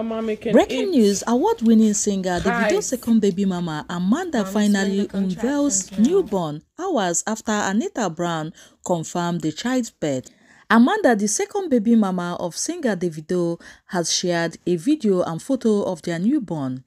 our mommy can Breaking news Award-winning singer Hi. Davido's second baby mama Amanda finally unveils newborn hours after Anita Brown confirmed the child's birth. Amanda, the second baby mama of singer Davido, has shared a video and photo of their newborn.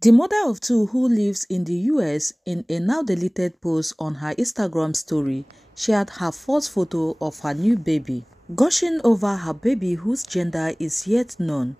The mother of two who lives in the US in a now deleted post on her Instagram story shared her first photo of her new baby. Gushing over her baby whose gender is yet known,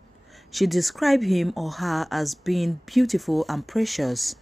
she described him or her as being beautiful and precious.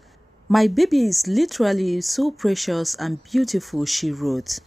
My baby is literally so precious and beautiful, she wrote.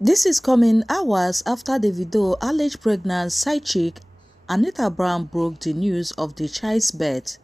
This is coming hours after Davido alleged pregnant side chick Anita Brown broke the news of the child's birth.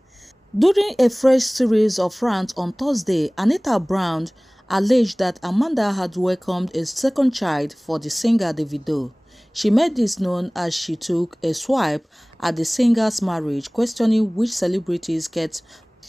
During a fresh series of rants on Thursday, Anita Brown alleged that Amanda had welcomed a second child for the singer Davido. She made this known as she took a swipe at the singer's marriage, questioning which celebrities get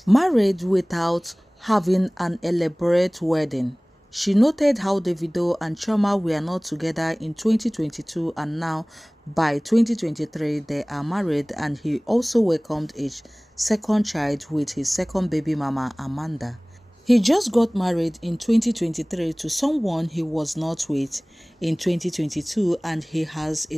married without having an elaborate wedding. She noted how Davido and Chioma were not together in 2022 and now by 2023 they are married and he also welcomed his second child with his second baby mama Amanda. He just got married in 2023 to someone he was not with in 2022 and he has a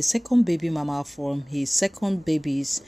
second baby mama from his second baby's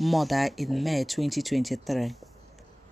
mother in May 2023.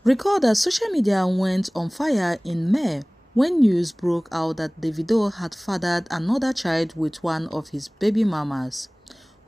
Recall that social media went on fire in May when news broke out that Davido had fathered another child with one of his baby mamas,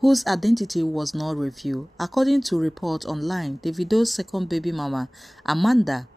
whose identity was not revealed. According to reports online, Davido's second baby mama, Amanda,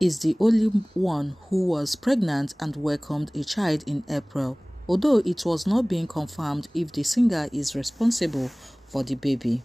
is the only one who was pregnant and welcomed a child in April, although it was not being confirmed if the singer is responsible for the baby.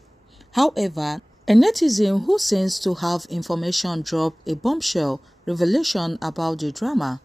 However, a netizen who seems to have information dropped a bombshell revelation about the drama.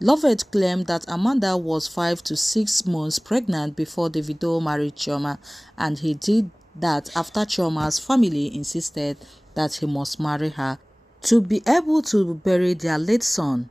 Lovett claimed that Amanda was 5 to 6 months pregnant before Davido married Chioma, and he did that after Chioma's family insisted that he must marry her to be able to bury their late son.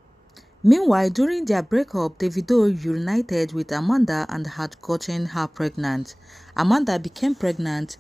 Meanwhile, during their breakup, Davido reunited with Amanda and had gotten her pregnant. Amanda became pregnant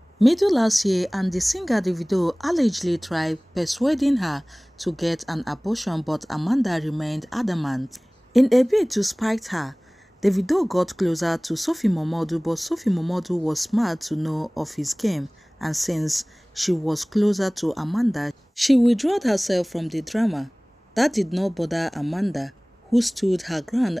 middle last year and the singer Davido allegedly tried persuading her to get an abortion but Amanda remained adamant. In a bid to spite her, Davido got closer to Sophie Momodu but Sophie Momodu was smart to know of his game and since she was closer to Amanda, she withdrew herself from the drama. That did not bother Amanda, who stood her ground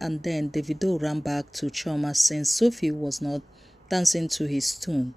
and then Davido ran back to Chioma since Sophie was not dancing to his tune.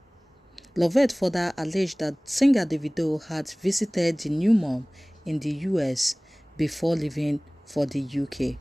Lovett further alleged that singer Davido had visited the new mom in the US before leaving for the UK.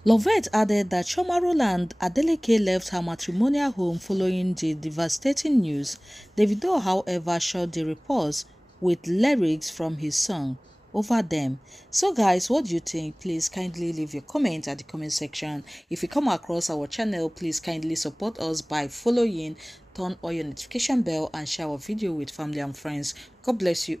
Lovett added that Chioma Rowland Adeleke left her matrimonial home following the devastating news. Davido, however, shot the reports with lyrics from his song over them. So guys, what do you think? Please kindly leave your comment at the comment section. If you come across our channel, please kindly support us by following, turn on your notification bell and share our video with family and friends. God bless you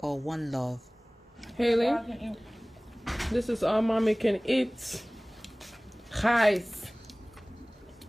all. One love. Haley, this is all mommy can eat. Guys.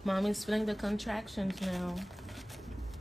Mommy's feeling the contractions now.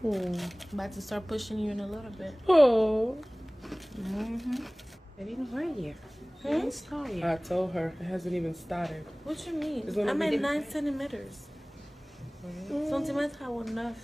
Oh. About to start pushing you in a little bit. oh. Mm-hmm. It didn't hurt you. Hmm? It didn't start you. I told her it hasn't even started. What you mean? It's I'm at nine centimeters. Centimeters how enough.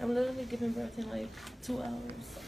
I'm literally giving birth in like two hours.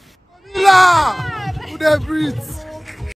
Mila! Who dey breathe?